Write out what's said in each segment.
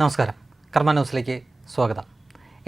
നമസ്കാരം. കർമ്മ ന്യൂസിലേക്ക് സ്വാഗതം.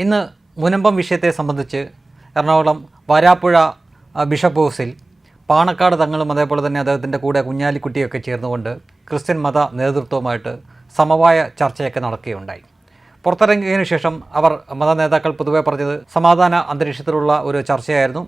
ഇന്ന് മുനമ്പം വിഷയത്തെ സംബന്ധിച്ച് എറണാകുളം വാരാപ്പുഴ ബിഷപ്പ് ഹൗസിൽ പാണക്കാട് തങ്ങളും അതേപോലെ തന്നെ അദ്ദേഹത്തിന്റെ കൂടെ കുഞ്ഞാലിക്കുട്ടിയൊക്കെ ചേർന്നുകൊണ്ട് ക്രിസ്ത്യൻ മത നേതൃത്വവുമായിട്ട് സമവായ ചർച്ചയൊക്കെ നടക്കുകയുണ്ടായി. പുറത്തിറങ്ങിയതിനു ശേഷം അവർ മത നേതാക്കൾ പൊതുവെ പറഞ്ഞത് സമാധാന അന്തരീക്ഷത്തിലുള്ള ഒരു ചർച്ചയായിരുന്നു.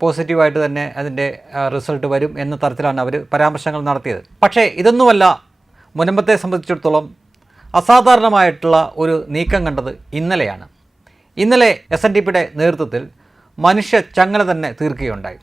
പോസിറ്റീവായിട്ട് തന്നെ അതിന്റെ റിസൾട്ട് വരും എന്ന തരത്തിലാണ് അവർ പരാമർശങ്ങൾ നടത്തിയത്. പക്ഷേ ഇതൊന്നുമല്ല. മുനമ്പത്തെ സംബന്ധിച്ചിടത്തോളം അസാധാരണമായിട്ടുള്ള ഒരു നീക്കം കണ്ടത് ഇന്നലെയാണ്. ഇന്നലെ എസ് എൻ ഡി പിയുടെ നേതൃത്വത്തിൽ മനുഷ്യ ചങ്ങല തന്നെ തീർക്കുകയുണ്ടായി.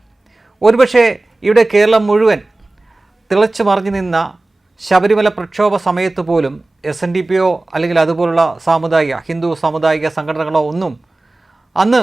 ഒരുപക്ഷെ ഇവിടെ കേരളം മുഴുവൻ തിളച്ചു മറിഞ്ഞു നിന്ന ശബരിമല പ്രക്ഷോഭ സമയത്ത് പോലും എസ് എൻ ഡി പിയോ അല്ലെങ്കിൽ അതുപോലുള്ള സാമുദായിക ഹിന്ദു സാമുദായിക സംഘടനകളോ ഒന്നും അന്ന്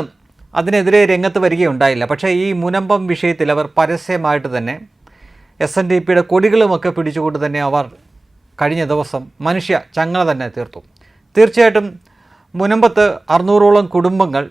അതിനെതിരെ രംഗത്ത് വരികയുണ്ടായില്ല. പക്ഷേ ഈ മുനമ്പം വിഷയത്തിൽ അവർ പരസ്യമായിട്ട് തന്നെ എസ് എൻ ഡി പിയുടെ കൊടികളുമൊക്കെ പിടിച്ചുകൊണ്ട് തന്നെ അവർ കഴിഞ്ഞ ദിവസം മനുഷ്യ ചങ്ങല തന്നെ തീർത്തു. തീർച്ചയായിട്ടും മുനമ്പത്ത് അറുന്നൂറോളം കുടുംബങ്ങൾ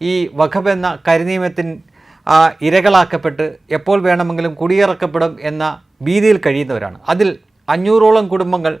ഈ വഖബ് എന്ന കരിനിയമത്തിൻ ഇരകളാക്കപ്പെട്ട് എപ്പോൾ വേണമെങ്കിലും കുടിയിറക്കപ്പെടും എന്ന ഭീതിയിൽ കഴിയുന്നവരാണ്. അതിൽ അഞ്ഞൂറോളം കുടുംബങ്ങൾ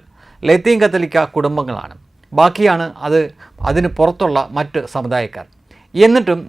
ലത്തീൻ കത്തലിക്ക കുടുംബങ്ങളാണ്. ബാക്കിയാണ് അത് അതിന് പുറത്തുള്ള മറ്റ് സമുദായക്കാർ. എന്നിട്ടും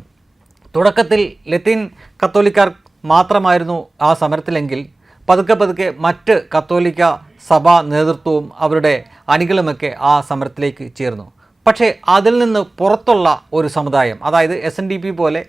തുടക്കത്തിൽ ലത്തീൻ കത്തോലിക്കാർ മാത്രമായിരുന്നു ആ സമരത്തിലെങ്കിൽ പതുക്കെ പതുക്കെ മറ്റ് കത്തോലിക്ക സഭാ നേതൃത്വവും അവരുടെ അണികളുമൊക്കെ ആ സമരത്തിലേക്ക് ചേർന്നു. പക്ഷേ അതിൽ നിന്ന് പുറത്തുള്ള ഒരു സമുദായം അതായത് എസ് എൻ ഡി പി പോലെ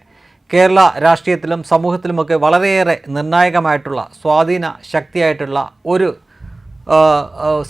കേരള രാഷ്ട്രീയത്തിലും സമൂഹത്തിലുമൊക്കെ വളരെയേറെ നിർണായകമായിട്ടുള്ള സ്വാധീന ശക്തിയായിട്ടുള്ള ഒരു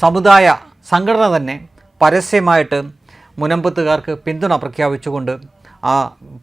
സമുദായ സംഘടന തന്നെ പരസ്യമായിട്ട് മുനമ്പത്തുകാർക്ക് പിന്തുണ പ്രഖ്യാപിച്ചുകൊണ്ട് ആ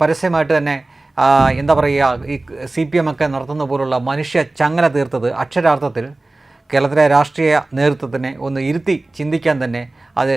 പരസ്യമായിട്ട് തന്നെ എന്താ പറയുക ഈ സി പി എം ഒക്കെ നടത്തുന്ന പോലുള്ള മനുഷ്യ ചങ്ങല തീർത്തത് അക്ഷരാർത്ഥത്തിൽ കേരളത്തിലെ രാഷ്ട്രീയ നേതൃത്വത്തിനെ ഒന്ന് ഇരുത്തി ചിന്തിക്കാൻ തന്നെ അത്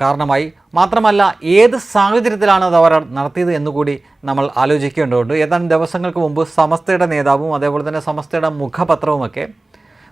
കാരണമായി. മാത്രമല്ല ഏത് സാഹചര്യത്തിലാണ് അത് അവർ നടത്തിയത് എന്നുകൂടി നമ്മൾ ആലോചിക്കേണ്ടതുണ്ട്. ഏതാനും ദിവസങ്ങൾക്ക് മുമ്പ് സമസ്തയുടെ നേതാവും അതേപോലെ തന്നെ സമസ്തയുടെ മുഖപത്രവുമൊക്കെ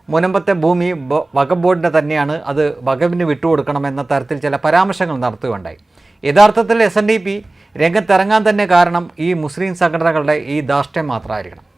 മുനമ്പത്തെ ഭൂമി ബ- വഖഫ് ബോർഡിന്റെ തന്നെയാണ് അത് വഖഫിന് വിട്ടുകൊടുക്കണമെന്ന തരത്തിൽ ചില പരാമർശങ്ങൾ നടത്തുകയുണ്ടായി. യഥാർത്ഥത്തിൽ എസ് എൻ ഡി പി രംഗത്തിറങ്ങാൻ തന്നെ കാരണം ഈ മുസ്ലിം സംഘടനകളുടെ ഈ ധാർഷ്ട്യം മാത്രമായിരിക്കണം.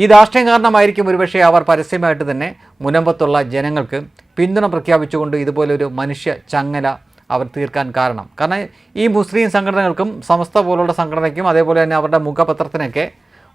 ഈ ധാർഷ്ട്യം കാരണമായിരിക്കും ഒരുപക്ഷെ അവർ പരസ്യമായിട്ട് തന്നെ മുനമ്പത്തുള്ള ജനങ്ങൾക്ക് പിന്തുണ പ്രഖ്യാപിച്ചുകൊണ്ട് ഇതുപോലൊരു മനുഷ്യ ചങ്ങല അവർ തീർക്കാൻ കാരണം. കാരണം ഈ മുസ്ലിം സംഘടനകൾക്കും സമസ്ത പോലുള്ള സംഘടനയ്ക്കും അതേപോലെ തന്നെ അവരുടെ മുഖപത്രത്തിനൊക്കെ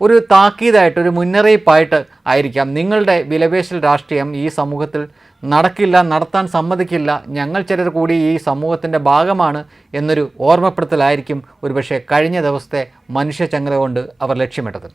ഒരു താക്കീതായിട്ട് ഒരു മുന്നറിയിപ്പായിട്ട് ആയിരിക്കാം. നിങ്ങളുടെ വിലപേശൽ രാഷ്ട്രീയം ഈ സമൂഹത്തിൽ നടക്കില്ല നടത്താൻ സമ്മതിക്കില്ല. ഞങ്ങൾ ചിലർ കൂടി ഈ സമൂഹത്തിന്റെ ഭാഗമാണ് എന്നൊരു ഓർമ്മപ്പെടുത്തലായിരിക്കും ഒരുപക്ഷെ കഴിഞ്ഞ ദിവസത്തെ മനുഷ്യ ചങ്ങല കൊണ്ട് അവർ ലക്ഷ്യമിട്ടത്.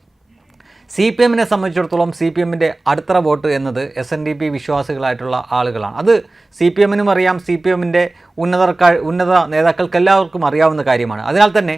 സി പി എമ്മിനെ സംബന്ധിച്ചിടത്തോളം സി പി എമ്മിന്റെ അടിത്തറ വോട്ട് എന്നത് എസ് എൻ ഡി പി വിശ്വാസികളായിട്ടുള്ള ആളുകളാണ്. അത് സി പി എമ്മിനും അറിയാം. സി പി എമ്മിന്റെ ഉന്നതർക്ക ഉന്നത നേതാക്കൾക്ക് എല്ലാവർക്കും അറിയാവുന്ന കാര്യമാണ്. അതിനാൽ തന്നെ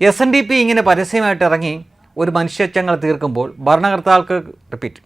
എസ് എൻ ഡി പി ഇങ്ങനെ പരസ്യമായിട്ട് ഇറങ്ങി ഒരു മനുഷ്യച്ചങ്ങൾ തീർക്കുമ്പോൾ ഭരണകർത്താക്കൾക്ക് റിപ്പീറ്റ്.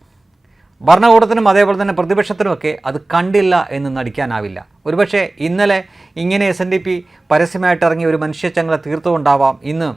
ഭരണകൂടത്തിനും അതേപോലെ തന്നെ പ്രതിപക്ഷത്തിനുമൊക്കെ അത് കണ്ടില്ല എന്ന് നടിക്കാനാവില്ല. ഒരുപക്ഷെ ഇന്നലെ ഇങ്ങനെ എസ് എൻ ഡി പി പരസ്യമായിട്ട് ഇറങ്ങി ഒരു മനുഷ്യച്ചങ്ങളെ തീർത്തുകൊണ്ടാവാം ഇന്ന്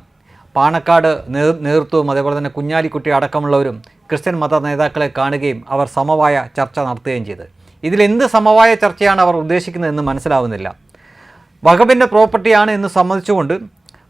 പാണക്കാട് നേതൃ നേതൃത്വവും അതേപോലെ തന്നെ കുഞ്ഞാലിക്കുട്ടി അടക്കമുള്ളവരും ക്രിസ്ത്യൻ മത നേതാക്കളെ കാണുകയും അവർ സമവായ ചർച്ച നടത്തുകയും ചെയ്ത്. ഇതിലെന്ത് സമവായ ചർച്ചയാണ് അവർ ഉദ്ദേശിക്കുന്നതെന്ന് മനസ്സിലാവുന്നില്ല. വകബിന്റെ പ്രോപ്പർട്ടിയാണ് എന്ന് സമ്മതിച്ചുകൊണ്ട്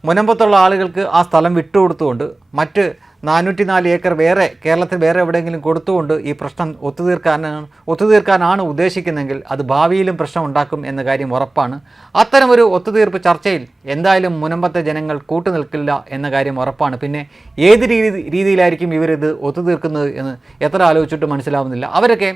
മുനമ്പത്തുള്ള ആളുകൾക്ക് ആ സ്ഥലം വിട്ടുകൊടുത്തുകൊണ്ട് മറ്റ് നാനൂറ്റി നാല് ഏക്കർ വേറെ കേരളത്തിൽ വേറെ എവിടെയെങ്കിലും കൊടുത്തുകൊണ്ട് ഈ പ്രശ്നം ഒത്തുതീർക്കാനാണ് ഒത്തുതീർക്കാനാണ് ഉദ്ദേശിക്കുന്നതെങ്കിൽ അത് ഭാവിയിലും പ്രശ്നം ഉണ്ടാക്കും എന്ന കാര്യം ഉറപ്പാണ്. അത്തരമൊരു ഒത്തുതീർപ്പ് ചർച്ചയിൽ എന്തായാലും മുനമ്പത്തെ ജനങ്ങൾ കൂട്ടുനിൽക്കില്ല എന്ന കാര്യം ഉറപ്പാണ്. പിന്നെ ഏത് രീതി രീതിയിലായിരിക്കും ഇവരിത് ഒത്തുതീർക്കുന്നത് എന്ന് എത്ര ആലോചിച്ചിട്ട് മനസ്സിലാവുന്നില്ല. അവരൊക്കെ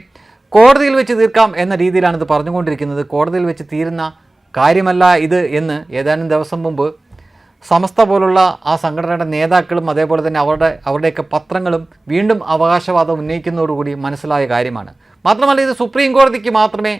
കോടതിയിൽ വെച്ച് തീർക്കാം എന്ന രീതിയിലാണ് ഇത് പറഞ്ഞുകൊണ്ടിരിക്കുന്നത്. കോടതിയിൽ വെച്ച് തീരുന്ന കാര്യമല്ല ഇത് എന്ന് ഏതാനും ദിവസം മുമ്പ് സമസ്ത പോലുള്ള ആ സംഘടനയുടെ നേതാക്കളും അതേപോലെ തന്നെ അവരുടെ അവരുടെയൊക്കെ പത്രങ്ങളും വീണ്ടും അവകാശവാദം ഉന്നയിക്കുന്നതോടുകൂടി മനസ്സിലായ കാര്യമാണ്. മാത്രമല്ല ഇത് സുപ്രീം കോടതിക്ക് മാത്രമേ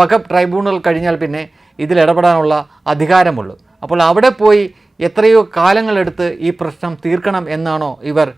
വഖബ് ട്രൈബ്യൂണൽ കഴിഞ്ഞാൽ പിന്നെ ഇതിൽ ഇടപെടാനുള്ള അധികാരമുള്ളൂ. അപ്പോൾ അവിടെ പോയി എത്രയോ കാലങ്ങളെടുത്ത് ഈ പ്രശ്നം തീർക്കണം എന്നാണോ ഇവർ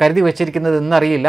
കരുതി വച്ചിരിക്കുന്നത് എന്നറിയില്ല.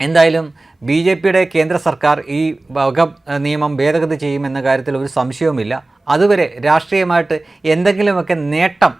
എന്തായാലും ബി ജെ പിയുടെ കേന്ദ്ര സർക്കാർ ഈ വഖഫ് നിയമം ഭേദഗതി ചെയ്യുമെന്ന കാര്യത്തിൽ ഒരു സംശയവുമില്ല. അതുവരെ രാഷ്ട്രീയമായിട്ട് എന്തെങ്കിലുമൊക്കെ നേട്ടം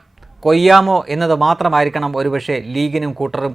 കൊയ്യാമോ എന്നത് മാത്രമായിരിക്കണം ഒരുപക്ഷെ ലീഗിനും കൂട്ടറും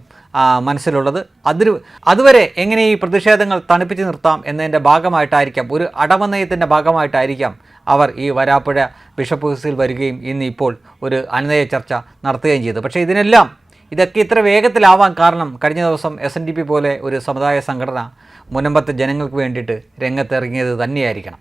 മനസ്സിലുള്ളത്. അതിന് അതുവരെ എങ്ങനെ ഈ പ്രതിഷേധങ്ങൾ തണുപ്പിച്ച് നിർത്താം എന്നതിന്റെ ഭാഗമായിട്ടായിരിക്കാം ഒരു അടവനയത്തിന്റെ ഭാഗമായിട്ടായിരിക്കാം അവർ ഈ വരാപ്പുഴ ബിഷപ്പ് ഹൗസിൽ വരികയും ഇന്ന് ഇപ്പോൾ ഒരു അനുനയ ചർച്ച നടത്തുകയും ചെയ്തു. പക്ഷേ ഇതിനെല്ലാം ഇതൊക്കെ ഇത്ര വേഗത്തിലാവാൻ കാരണം കഴിഞ്ഞ ദിവസം എസ് എൻ ഡി പി പോലെ ഒരു സമുദായ സംഘടന മുനമ്പത്തെ ജനങ്ങൾക്ക് വേണ്ടിയിട്ട് രംഗത്തിറങ്ങിയത് തന്നെയായിരിക്കണം.